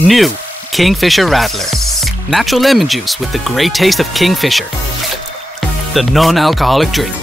New Kingfisher Rattler, Natural lemon juice with the great taste of Kingfisher. The non alcoholic drink.